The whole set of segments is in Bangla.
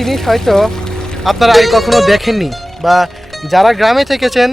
জিনিস হয়তো আপনারা আগে কখনো দেখেননি বা যারা গ্রামে থেকেছেন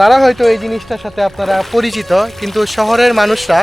তারা হয়তো এই জিনিসটার সাথে আপনারা পরিচিত। কিন্তু শহরের মানুষরা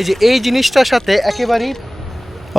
এই যে এই জিনিসটার সাথে একেবারেই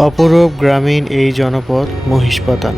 অপরূপ গ্রামীণ এই জনপদ মহিষপাতান।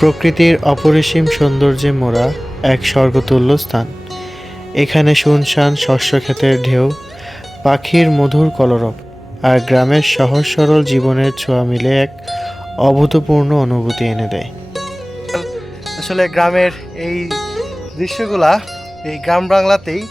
প্রকৃতির অপরিসীম সৌন্দর্যে মোড়া এক স্বর্গতুল্য স্থান। এখানে শুনশান শস্যক্ষেতের ঢেউ, পাখির মধুর কলরব আর গ্রামের সহজ সরল জীবনের ছোঁয়া মিলে এক অভূতপূর্ণ অনুভূতি এনে দেয়। আসলে গ্রামের এই দৃশ্যগুলা এই গ্রাম বাংলাতেই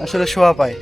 আসলে শোভা পায়।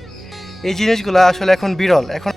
এই জিনিসগুলো আসলে এখন বিরল। এখন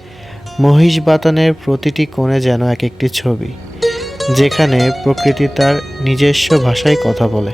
মহিষ বাতানের প্রতিটি কোণে যেন এক একটি ছবি যেখানে প্রকৃতি তার নিজস্ব ভাষায় কথা বলে।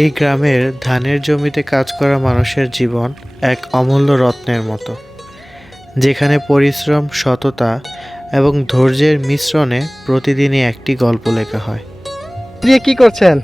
এই গ্রামের ধানের জমিতে কাজ করা মানুষের জীবন এক অমূল্য রত্নের মতো। যেখানে পরিশ্রম সততা এবং ধৈর্যের মিশ্রণে প্রতিদিনই একটি গল্প লেখা হয়। দিয়ে কি করছেন?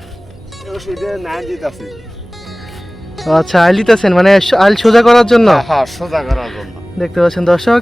আচ্ছা আইল দিতেছেন মানে আইল সোজা করার জন্য? হ্যাঁ সোজা করার জন্য। দেখতে পাচ্ছেন দর্শক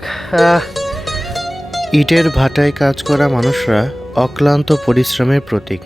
ইটের ভাটায় কাজ করা মানুষরা অক্লান্ত পরিশ্রমের প্রতীক।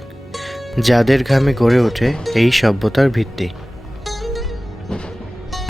যাদের ঘামে গড়ে ওঠে এই সভ্যতার ভিত্তি।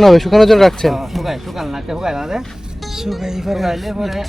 হবে শুকানোর জন্য রাখছেন? শুকাই শুকাল না শুকাই না রে শুকাইলে পরে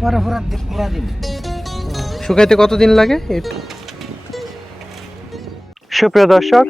পরে পুরা দিন। শুকাইতে কতদিন লাগে? সুপ্রিয় দর্শক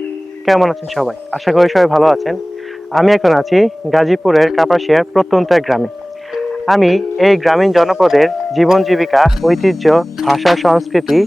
কেমন আছেন সবাই? আশা করি সবাই ভালো আছেন। আমি এখন আছি গাজীপুরের কাপাসিয়ার প্রত্যন্ত এক গ্রামে। আমি এই গ্রামীণ জনপদের জীবন জীবিকা ঐতিহ্য ভাষা সংস্কৃতি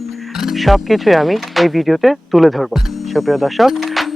সব কিছুই আমি এই ভিডিওতে তুলে ধরব। সুপ্রিয় দর্শক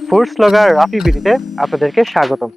ফুড স্লগার রাফি বিডিতে আপনাদেরকে স্বাগতম।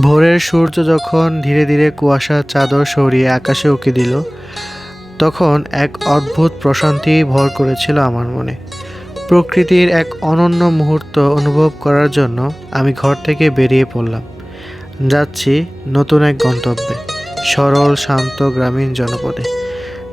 ভোরের সূর্য যখন ধীরে ধীরে কুয়াশার চাদর সরিয়ে আকাশে উকি দিল, তখন এক অদ্ভুত প্রশান্তি ভর করেছিল আমার মনে। প্রকৃতির এক অনন্য মুহূর্ত অনুভব করার জন্য আমি ঘর থেকে বেরিয়ে পড়লাম। যাচ্ছি নতুন এক গন্তব্যে, সরল, শান্ত, গ্রামীণ জনপদে।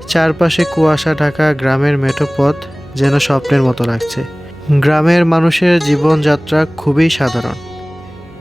চারপাশে কুয়াশা ঢাকা গ্রামের মেঠো পথ যেন স্বপ্নের মতো লাগছে। গ্রামের মানুষের জীবনযাত্রা খুবই সাধারণ।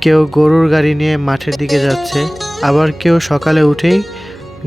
কেউ গরুর গাড়ি নিয়ে মাঠের দিকে যাচ্ছে, আবার কেউ সকালে উঠেই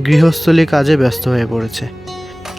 গৃহস্থলী কাজে ব্যস্ত হয়ে পড়েছে।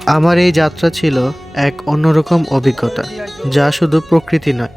আমার এই যাত্রা ছিল এক অন্যরকম অভিজ্ঞতা, যা শুধু প্রকৃতি নয়,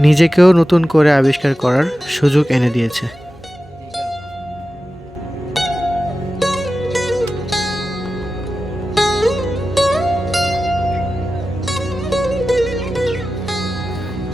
নিজেকেও নতুন করে আবিষ্কার করার সুযোগ এনে দিয়েছে।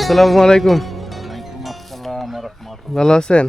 আসসালামু আলাইকুম। ওয়ালাইকুম আসসালাম রহমতুল্লাহ। ভালো আছেন?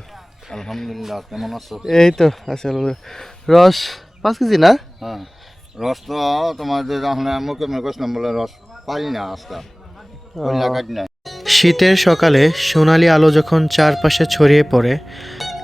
আলহামদুলিল্লাহ কেমন আছো? এই তো আছে। রস পাঁচ কেজি না? হ্যাঁ রস তো তোমার যে মুখে মুখে বলে রস পারি না আজকাল। শীতের সকালে সোনালি আলো যখন চারপাশে ছড়িয়ে পড়ে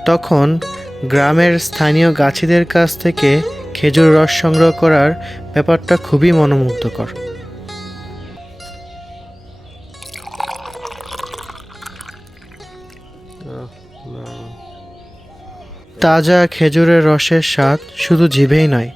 তখন গ্রামের স্থানীয় গাছিদের কাছ থেকে খেজুর রস সংগ্রহ করার ব্যাপারটা খুবই মনোমুগ্ধকর। তাজা খেজুরের রসের স্বাদ শুধু জিভেই নয়,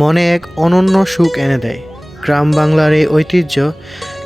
মনে এক অনন্য সুখ এনে দেয়। গ্রাম বাংলার এই ঐতিহ্য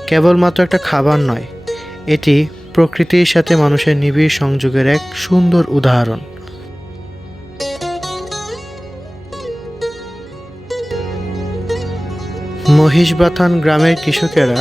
কেবলমাত্র একটা খাবার নয়, এটি প্রকৃতির সাথে মানুষের নিবিড় সংযোগের এক সুন্দর উদাহরণ। মহিষবাথান গ্রামের কৃষকেরা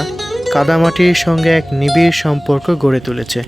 কাদামাটির সঙ্গে এক নিবিড় সম্পর্ক গড়ে তুলেছে।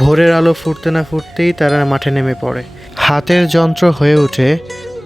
ভোরের আলো ফুটতে না ফুটতেই তারা মাঠে নেমে পড়ে। হাতের যন্ত্র হয়ে ওঠে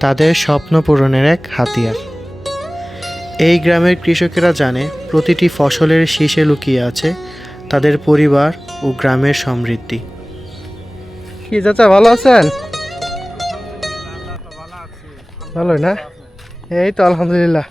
তাদের স্বপ্ন পূরণের এক হাতিয়ার। এই গ্রামের কৃষকেরা জানে প্রতিটি ফসলের শীষে লুকিয়ে আছে তাদের পরিবার ও গ্রামের সমৃদ্ধি। কি চাচা ভালো আছেন? ভালোই না? এই তো আলহামদুলিল্লাহ।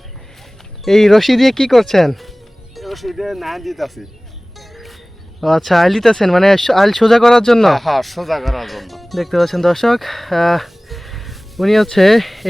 এই রশি দিয়ে কি করছেন? ওষুধে না দিতেছি। ও আচ্ছা আইল দিতেছেন মানে আইল সোজা করার জন্য? হ্যাঁ সোজা করার জন্য। দেখতে পাচ্ছেন দর্শক উনি হচ্ছে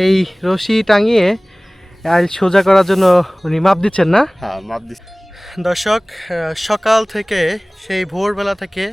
এই রশি টাঙিয়ে আইল সোজা করার জন্য উনি মাপ দিচ্ছেন না? হ্যাঁ মাপ দিচ্ছি। দর্শক সকাল থেকে সেই ভোরবেলা থেকে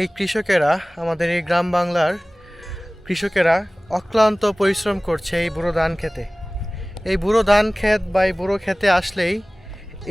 এই কৃষকেরা আমাদের এই গ্রাম বাংলার কৃষকেরা অক্লান্ত পরিশ্রম করছে এই বুড়ো ধান খেতে। এই বুড়ো ধান ক্ষেত বা এই বুড়ো ক্ষেতে আসলেই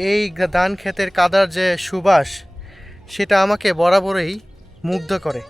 এই ধান ক্ষেতের কাদার যে সুবাস সেটা আমাকে বরাবরই মুগ্ধ করে।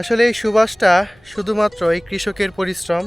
আসলে এই সুবাসটা শুধুমাত্র এই কৃষকের পরিশ্রম,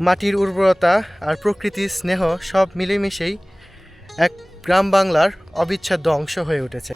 মাটির উর্বরতা আর প্রকৃতির স্নেহ সব মিলেমিশেই এক গ্রাম বাংলার অবিচ্ছেদ্য অংশ হয়ে উঠেছে।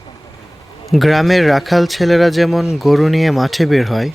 গ্রামের রাখাল ছেলেরা যেমন গরু নিয়ে মাঠে বের হয়,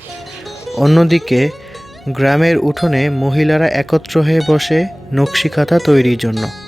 অন্যদিকে গ্রামের উঠোনে মহিলারা একত্র হয়ে বসে নকশিকাঁথা তৈরির জন্য।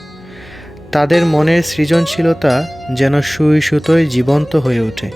তাদের মনের সৃজনশীলতা যেন সুই সুতোয় জীবন্ত হয়ে ওঠে।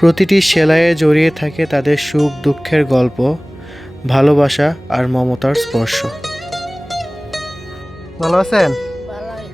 প্রতিটি সেলাইয়ে জড়িয়ে থাকে তাদের সুখ দুঃখের গল্প ভালোবাসা আর মমতার স্পর্শ। ভালো আছেন? ভালোই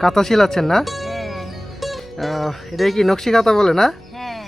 কাঁথা শিলাচ্ছেন না? হ্যাঁ। এটাই কি নকশি কাঁথা বলে না? হ্যাঁ।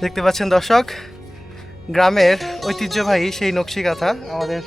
দেখতে পাচ্ছেন দর্শক গ্রামের ঐতিহ্যবাহী সেই নকশি কাঁথা। আমাদের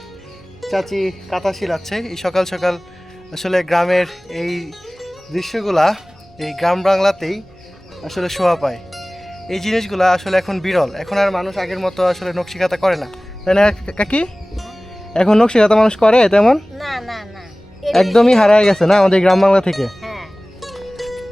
চাচি কাঁথা শিলাচ্ছে এই সকাল সকাল আসলে গ্রামের এই দৃশ্যগুলা এই গ্রাম বাংলাতেই আসলে শোভা পায়। এই জিনিসগুলা আসলে এখন বিরল। এখন আর মানুষ আগের মতো আসলে নকশি কাঁথা করে না। তাই না কাকি? এখন নকশি কাঁথা মানুষ করে তেমন? না না না। একদমই হারায় গেছে না আমাদের গ্রাম বাংলা থেকে? হ্যাঁ।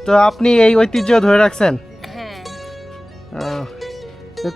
তো আপনি এই ঐতিহ্য ধরে রাখছেন? হ্যাঁ।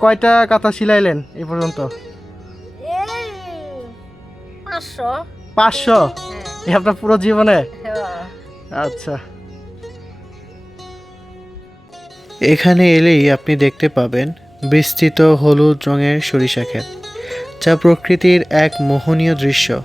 কয়টা কাঁথা শিলাইলেন এই পর্যন্ত? এই পাঁচশো। পাঁচশো? হ্যাঁ। আপনার পুরো জীবনে? হ্যাঁ। আচ্ছা। এখানে এলেই আপনি দেখতে পাবেন বিস্তৃত হলুদ রঙের সরিষা ক্ষেত যা প্রকৃতির এক মোহনীয় দৃশ্য।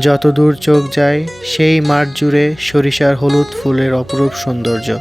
যত দূর চোখ যায় সেই মাঠ জুড়ে সরিষার হলুদ ফুলের অপরূপ সৌন্দর্য।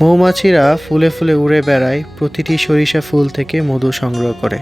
মৌমাছিরা ফুলে ফুলে উড়ে বেড়ায় প্রতিটি সরিষা ফুল থেকে মধু সংগ্রহ করে।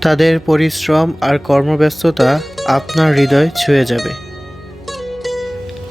তাদের পরিশ্রম আর কর্মব্যস্ততা আপনার হৃদয় ছুঁয়ে যাবে।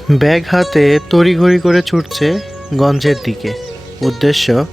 ব্যাগ হাতে তড়িঘড়ি করে ছুটছে গঞ্জের দিকে। উদ্দেশ্য,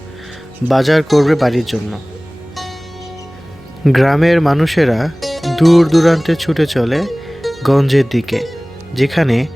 বাজার করবে বাড়ির জন্য। গ্রামের মানুষেরা দূর দূরান্তে ছুটে চলে গঞ্জের দিকে, যেখানে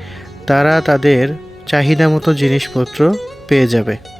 তারা তাদের চাহিদা মতো জিনিসপত্র পেয়ে যাবে।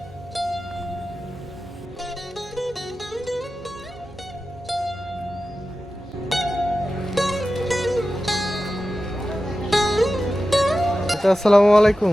আচ্ছা, আসসালামু আলাইকুম।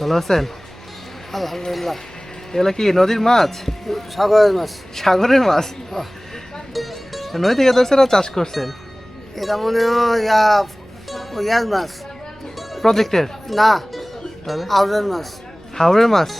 ভালো আছেন? আলহামদুলিল্লাহ। এগুলো কি নদীর মাছ? সাগরের মাছ। সাগরের মাছ? নদী থেকে ধরছেন আর চাষ করছেন। এটা মনে হয় ইয়া ইয়ার মাছ। প্রজেক্টের না আউরের মাছ। হাওড়ের মাছ?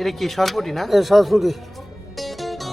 এটা কি সরপুটি না? সরস্বতী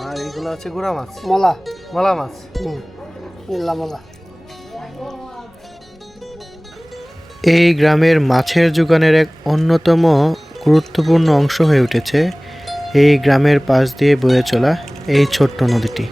আর এগুলো হচ্ছে গুড়া মাছ। মলা। মলা মাছ? হুম মলা। এই গ্রামের মাছের যোগানের এক অন্যতম গুরুত্বপূর্ণ অংশ হয়ে উঠেছে এই গ্রামের পাশ দিয়ে বয়ে চলা এই ছোট্ট নদীটি।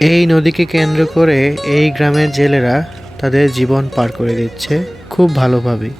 এই নদীকে কেন্দ্র করে এই গ্রামের জেলেরা তাদের জীবন পার করে দিচ্ছে খুব ভালোভাবেই।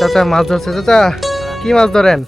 চাচা মাছ ধরছে চাচা। কি মাছ ধরেন?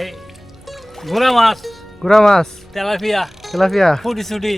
এই ঘোড়া মাছ। গুড়া মাছ? তেলাপিয়া। তেলাপিয়া? ফুটি ছুটি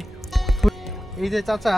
এই যে চাচা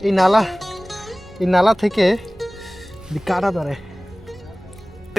এই নালা এই নালা থেকে কাটা ধরে।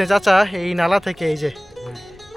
চাচা এই নালা থেকে এই যে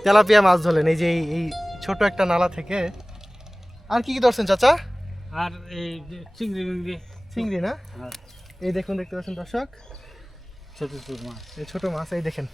তেলাপিয়া মাছ ধরলেন। এই যে এই- ছোট একটা নালা থেকে। আর কি কি ধরছেন চাচা? আর এই যে চিংড়ি মিংড়ি। চিংড়ি না? হ্যাঁ। এই দেখুন দেখতে পাচ্ছেন দর্শক? ছোট ছোট মাছ। এই ছোট মাছ এই দেখেন।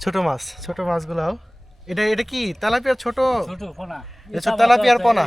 ছোট মাছ ছোট মাছগুলাও এটা এটা কি? তেলাপিয়া ছোট? ছোট পোনা। এ ছোট তেলাপিয়ার পোনা?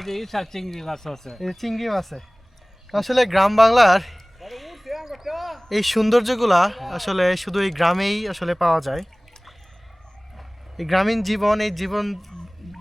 চিংড়ি মাছ আছে। এই চিংড়ি মাছে আসলে গ্রাম বাংলার এই সৌন্দর্যগুলা আসলে শুধু এই গ্রামেই আসলে পাওয়া যায়। এই গ্রামীণ জীবন এই জীবন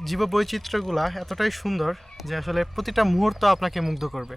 জীব বৈচিত্র্যগুলা এতটাই সুন্দর যে আসলে প্রতিটা মুহূর্ত আপনাকে মুগ্ধ করবে।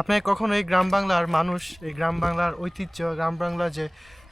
আপনাকে কখনো এই গ্রাম বাংলার মানুষ এই গ্রাম বাংলার ঐতিহ্য গ্রাম বাংলার যে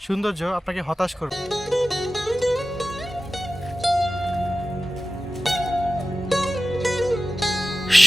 সৌন্দর্য আপনাকে হতাশ করবে?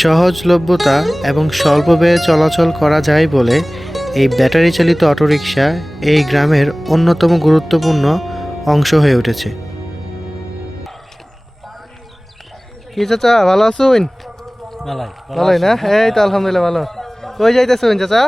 সহজলভ্যতা এবং স্বল্প ব্যয়ে চলাচল করা যায় বলে এই ব্যাটারি চালিত অটোরিকশা এই গ্রামের অন্যতম গুরুত্বপূর্ণ অংশ হয়ে উঠেছে। কি চাচা ভালো আছুন মেলাই ভালোই না? এই তো আলহামদুলিল্লাহ ভালো। কই যাইতেছুন চাচা?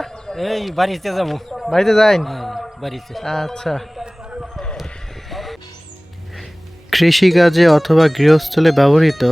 এই বাড়িতে যাব। বাড়িতে যাইন হ্যাঁ বাড়িতে। আচ্ছা। কৃষিকাজে অথবা গৃহস্থলে ব্যবহৃত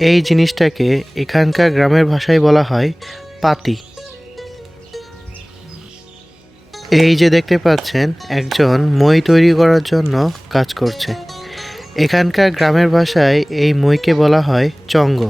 এই জিনিসটাকে এখানকার গ্রামের ভাষায় বলা হয় পাতি। এই যে দেখতে পাচ্ছেন, একজন মই তৈরি করার জন্য কাজ করছে। এখানকার গ্রামের ভাষায় এই মইকে বলা হয় চঙ্গ।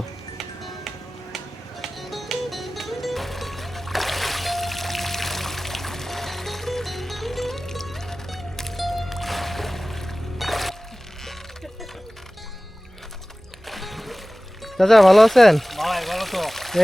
চাচা ভালো আছেন?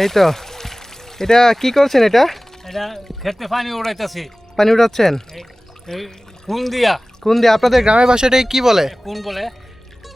এই তো। এটা কি করছেন এটা? এটা খেতে পানি উড়াইতেছি। পানি উঠাচ্ছেন কোন দিয়া। কোন দিয়ে। আপনাদের গ্রামের ভাষাটাই কি বলে? কোন বলে।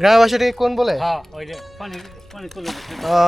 গ্রামের ভাষাটাকে কোন বলে। ও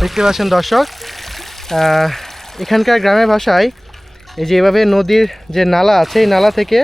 দেখতে পাচ্ছেন দর্শক এখানকার গ্রামের ভাষায় এই যে এভাবে নদীর যে নালা আছে এই নালা থেকে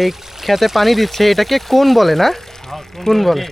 এই খেতে পানি দিচ্ছে। এটাকে কোন বলে না? হ্যাঁ, কোন বলে?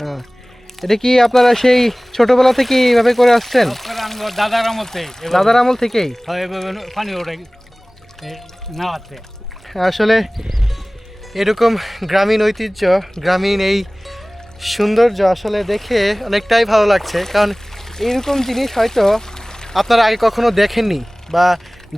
হ্যাঁ। এটা কি আপনারা সেই ছোটবেলা থেকে এইভাবে করে আসছেন? দাদার আমতে দাদার আমল থেকেই? হ্যাঁ পানি আসলে এরকম গ্রামীণ ঐতিহ্য গ্রামীণ এই সৌন্দর্য আসলে দেখে অনেকটাই ভালো লাগছে। কারণ এইরকম জিনিস হয়তো আপনারা আগে কখনো দেখেননি বা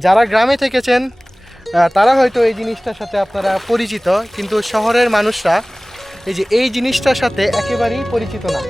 যারা গ্রামে থেকেছেন তারা হয়তো এই জিনিসটার সাথে আপনারা পরিচিত কিন্তু শহরের মানুষরা এই যে এই জিনিসটার সাথে একেবারেই পরিচিত না।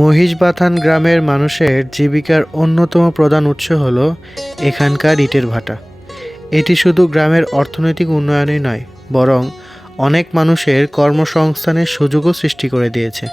মহিষবাথান গ্রামের মানুষের জীবিকার অন্যতম প্রধান উৎস হল এখানকার ইটের ভাটা। এটি শুধু গ্রামের অর্থনৈতিক উন্নয়নই নয়, বরং অনেক মানুষের কর্মসংস্থানের সুযোগও সৃষ্টি করে দিয়েছে।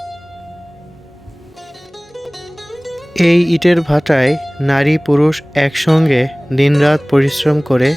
এই ইটের ভাটায় নারী পুরুষ একসঙ্গে দিনরাত পরিশ্রম করে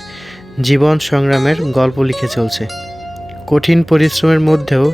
জীবন সংগ্রামের গল্প লিখে চলছে। কঠিন পরিশ্রমের মধ্যেও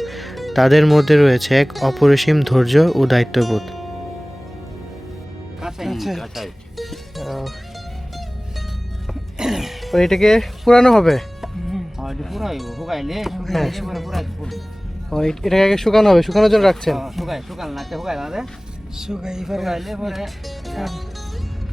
তাদের মধ্যে রয়েছে এক অপরিসীম ধৈর্য ও দায়িত্ববোধ। তো এটাকে পুরানো হবে। এটাকে আগে শুকানো হবে শুকানোর জন্য রাখছেন? শুকাই শুকান লাগতে শুকাই না রে শুকাই পরে শুকাইলে পরে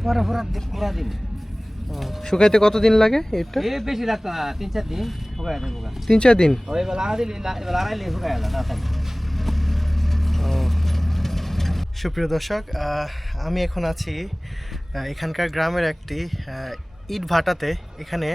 পরে পরে পুরা দিন। শুকাইতে কতদিন লাগে এটা? এ বেশি লাগতো না তিন চার দিন শুকাই তিন চার দিন? ওই বেলা দিলি এবার আড়াইলে শুকাই গেল তাড়াতাড়ি। সুপ্রিয় দর্শক আমি এখন আছি এখানকার গ্রামের একটি ইট ভাটাতে। এখানে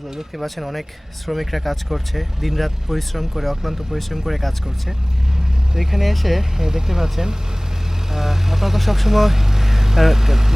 যে দেখতে পাচ্ছেন অনেক শ্রমিকরা কাজ করছে, দিনরাত পরিশ্রম করে, অক্লান্ত পরিশ্রম করে কাজ করছে। তো এখানে এসে দেখতে পাচ্ছেন আপনারা তো সবসময়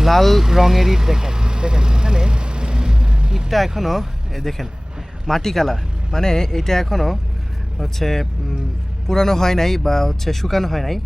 লাল রঙের ইট দেখেন দেখেন, এখানে ইটটা এখনও দেখেন, মাটি কালার মানে এটা এখনও হচ্ছে পুরানো হয় নাই বা হচ্ছে শুকানো হয় নাই।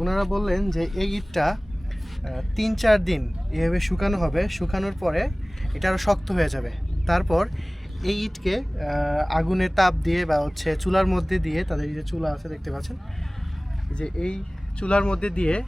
ওনারা বললেন যে এই ইটটা তিন চার দিন এভাবে শুকানো হবে, শুকানোর পরে এটা আরও শক্ত হয়ে যাবে। তারপর এই ইটকে আগুনের তাপ দিয়ে বা হচ্ছে চুলার মধ্যে দিয়ে, তাদের যে চুলা আছে দেখতে পাচ্ছেন যে এই চুলার মধ্যে দিয়ে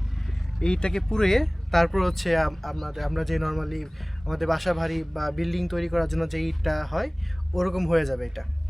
এইটাকে পুড়ে তারপর হচ্ছে আম- আমাদের, আমরা যে নর্মালি আমাদের বাসা বাড়ি বা বিল্ডিং তৈরি করার জন্য যে ইটটা হয়, ওরকম হয়ে যাবে এটা।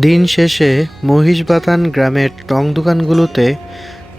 দিন শেষে মহিষবাতান গ্রামের টং দোকানগুলোতে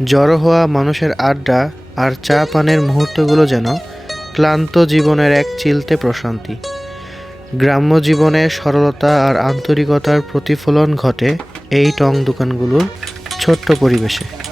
জড়ো হওয়া মানুষের আড্ডা আর চা পানের মুহূর্তগুলো যেন ক্লান্ত জীবনের এক চিলতে প্রশান্তি। গ্রাম্য জীবনে সরলতা আর আন্তরিকতার প্রতিফলন ঘটে এই টং দোকানগুলোর ছোট্ট পরিবেশে।